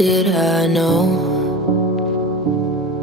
did I know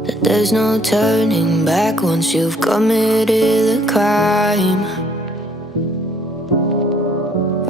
that there's no turning back once you've committed a crime?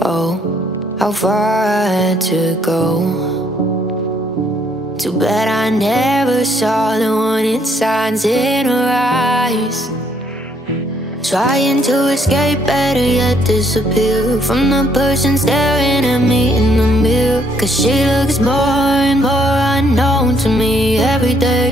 Oh, how far I had to go. Too bad I never saw the warning signs in her eyes. Trying to escape, better yet disappear from the person staring at me. Cause she looks more and more unknown to me every day.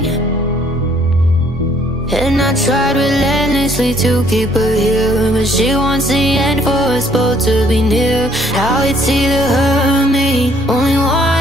And I tried relentlessly to keep her here. But she wants the end for us both to be near. Now it's either her or me. Only one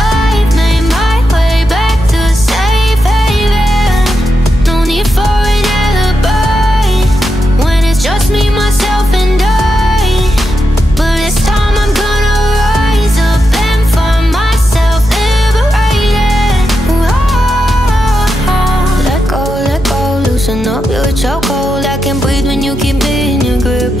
So cold, I can breathe when you keep me in your grip.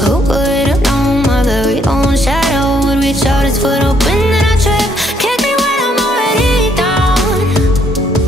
Who would have known my very own shadow would reach out its foot open and I trip? Kick me when I'm already down.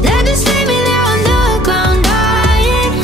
Leave me there on the ground, dying.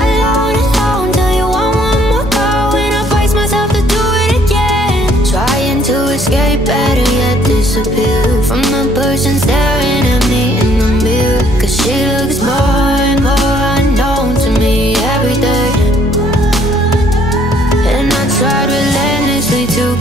Alone, alone, till you want one more. And I force myself to do it again. Trying to escape, better yet disappear.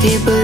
people